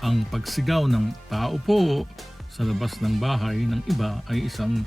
Ang pagsigaw ng tao po sa labas ng bahay ng iba ay isang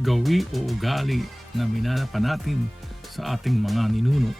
gawi o ugali na minanapa natin sa ating mga ninuno.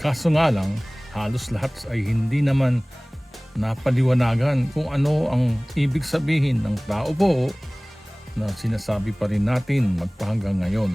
Kaso nga lang, halos lahat ay hindi naman napaliwanagan kung ano ang ibig sabihin ng tao po na sinasabi pa rin natin magpahanggang ngayon.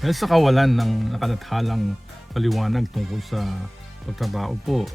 Dahil sa kawalan ng nakalathalang paliwanag tungkol sa pagtatao po,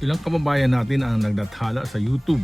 ilang kababayan natin ang nagdathala sa YouTube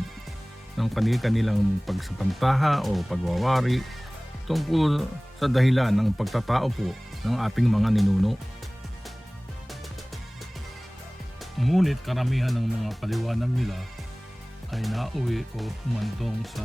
ng kanilang pagsapantaha o pagwawari tungkol sa dahilan ng pagtatao po ng ating mga ninuno. Ngunit karamihan ng mga paliwanag nila ay nauwi o humantong sa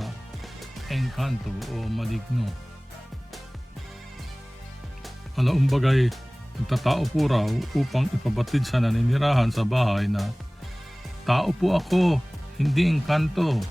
engkanto o maligno. Alaumbagay, nagtatao po raw upang ipabatid sa naninirahan sa bahay na tao po ako, hindi engkanto.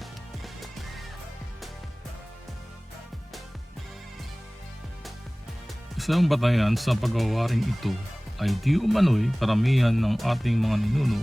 Isang batayan sa pagwawaring ito ay di umano'y karamihan ng ating mga ninuno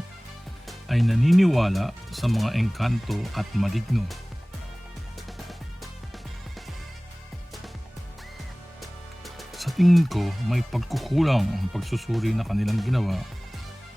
ay naniniwala sa mga engkanto at maligno. Tingin ko, may pagkukulang ang pagsusuri na kanilang ginawa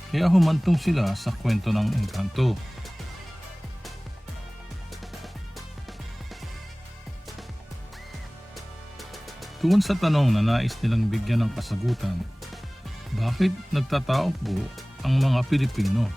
kaya humantong sila sa kwento ng engkanto. Tuon sa tanong na nais nilang bigyan ng kasagutan, bakit nagtatao po ang mga Pilipino?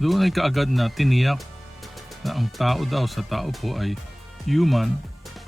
Doon ay kaagad na tiniyak na ang tao daw sa tao po ay human,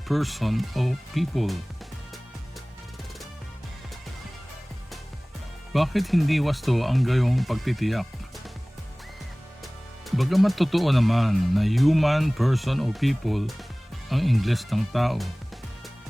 person o people. Bakit hindi wasto ang gayong pagtitiyak? Bagamat totoo naman na human, person o people ang Ingles ng tao,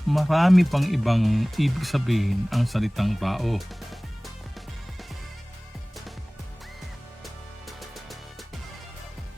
marami pang ibang ibig sabihin ang salitang tao.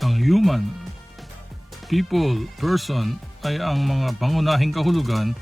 Ang human, people, person ay ang mga pangunahing kahulugan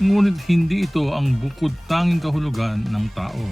ngunit hindi ito ang bukod tanging kahulugan ng tao.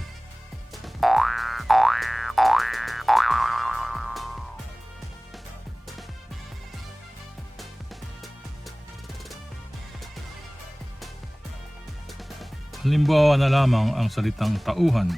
Halimbawa na lamang ang salitang tauhan.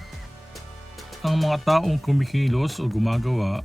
Ang mga taong kumikilos o gumagawa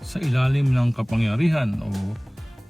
sa ilalim ng kapangyarihan o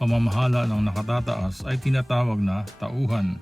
pamamahala ng nakatataas ay tinatawag na tauhan.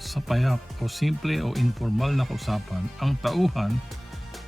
Sa payak o simple o informal na kausapan, ang tauhan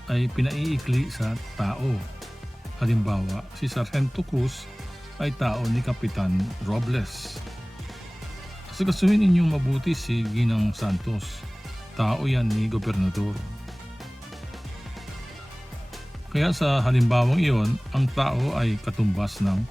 ay pinaiikli sa tao. Halimbawa, si Sargento Cruz ay tao ni Kapitan Robles. Sigasuhin ninyong mabuti si Ginang Santos. Tao yan ni Gobernador. Kaya sa halimbawang iyon, ang tao ay katumbas ng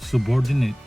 subordinate.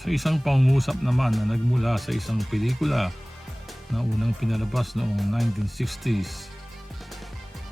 Sa isang pangusap naman na nagmula sa isang pelikula na unang pinalabas noong 1960s,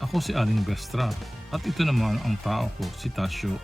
ako si Aling Vestra at ito naman ang tao ko, si Tasio.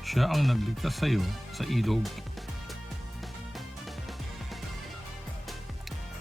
Siya ang nagligtas sa iyo sa ilog.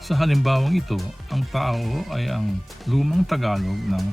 Sa halimbawang ito, ang tao ay ang lumang Tagalog ng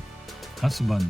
husband.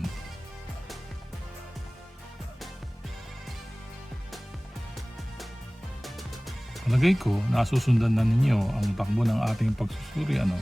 Palagay ko, nasusundan na ninyo ang takbo ng ating pagsusuri ano.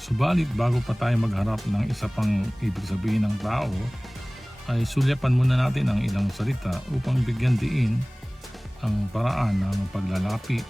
Subalit bago pa tayo magharap ng isa pang ibig sabihin ng tao, ay sulyapan muna natin ang ilang salita upang bigyan diin ang paraan ng paglalapi.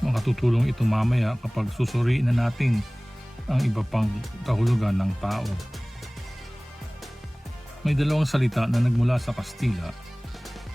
Makatutulong ito mamaya kapag susuriin na natin ang iba pang kahulugan ng tao. May dalawang salita na nagmula sa Kastila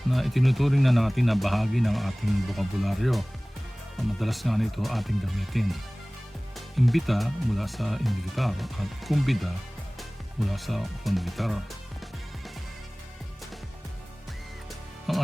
na itinuturing na natin na bahagi ng ating bokabularyo na madalas nga nito ating gamitin. Imbita mula sa invitar at kumbida mula sa convitar.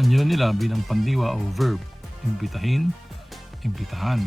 Nila bilang pandiwa o verb, imbitahin, imbitahan,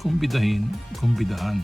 kumbidahin, kumbidahan.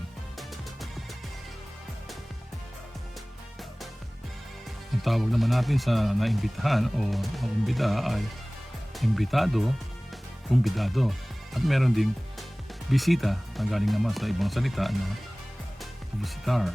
tawag naman natin sa naimbitahan o naumbita ay imbitado, kumbidado. At meron ding bisita na galing naman sa ibang salita na visitar.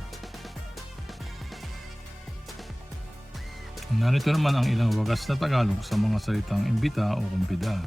Narito naman ang ilang wagas na Tagalog sa mga salitang imbita o kumbida.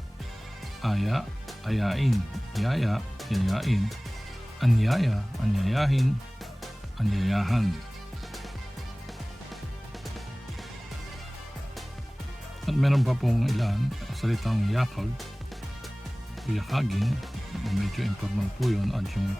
Aya, ayain, yaya, yayain, anyaya, anyayahin, anyayahan. At meron pa pong ilan salitang yakag, yakagin, medyo informal po yun at yung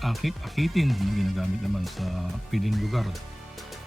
akit, akitin na ginagamit naman sa piling lugar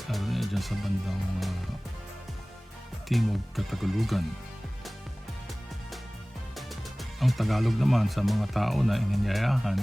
lalo na dyan sa bandang uh, Timog Katagulugan. Ang Tagalog naman sa mga tao na inanyayahan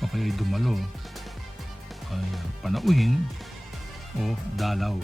o kaya dumalo ay uh, panauhin o dalaw.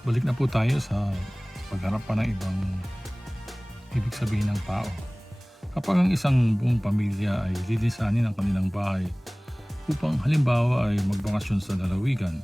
Balik na po tayo sa pagharap pa ng ibang ibig sabihin ng tao. Kapag ang isang buong pamilya ay lilisanin ang kanilang bahay upang halimbawa ay magbakasyon sa lalawigan,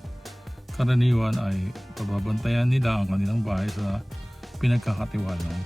karaniwan ay pababantayan nila ang kanilang bahay sa pinagkakatiwalang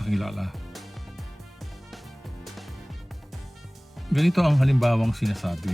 kakilala. Ganito ang halimbawang sinasabi.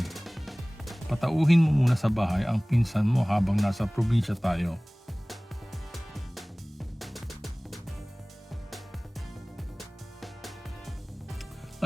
Patauhin mo muna sa bahay ang pinsan mo habang nasa probinsya tayo.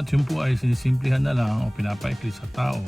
At yun po ay sinisimplihan na lang o pinapaikli sa tao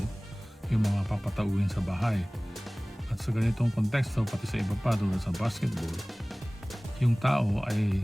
yung mga papatauhin sa bahay. At sa ganitong konteksto, pati sa iba pa tulad sa basketball, yung tao ay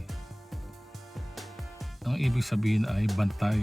ang ibig sabihin ay bantay.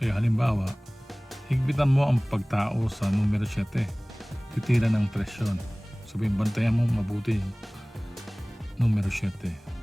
Kaya halimbawa, higpitan mo ang pagtao sa numero 7. Titira ng presyon. Sabihin, bantayan mo mabuti numero 7.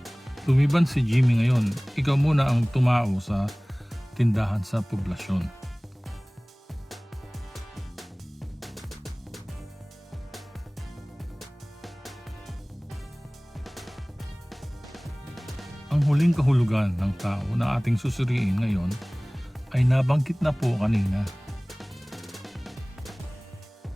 Lumiban si Jimmy ngayon, ikaw muna ang tumao sa tindahan sa poblasyon. Ang huling kahulugan ng tao na ating susuriin ngayon ay nabanggit na po kanina.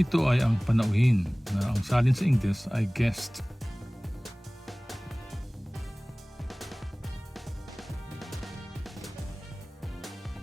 Ito ay ang panauhin na ang salin sa Ingles ay guest.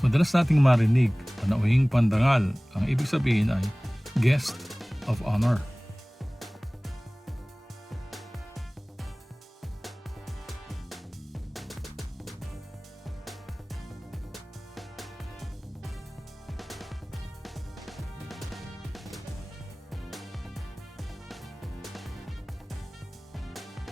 Madalas nating marinig, panauhing pandangal. Ang ibig sabihin ay guest of honor.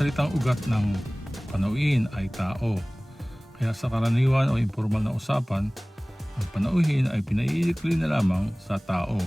Salitang ugat ng panauhin ay tao. Kaya sa karaniwan o informal na usapan, ang panauhin ay pinaiikli na lamang sa tao.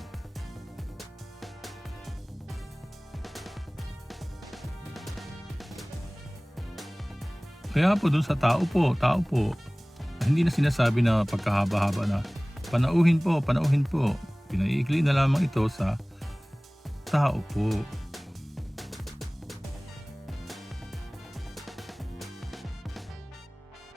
Kaya po dun sa tao po, tao po, hindi na sinasabi na pagkahaba-haba na panauhin po, panauhin po. Pinaiikli na lamang ito sa tao po.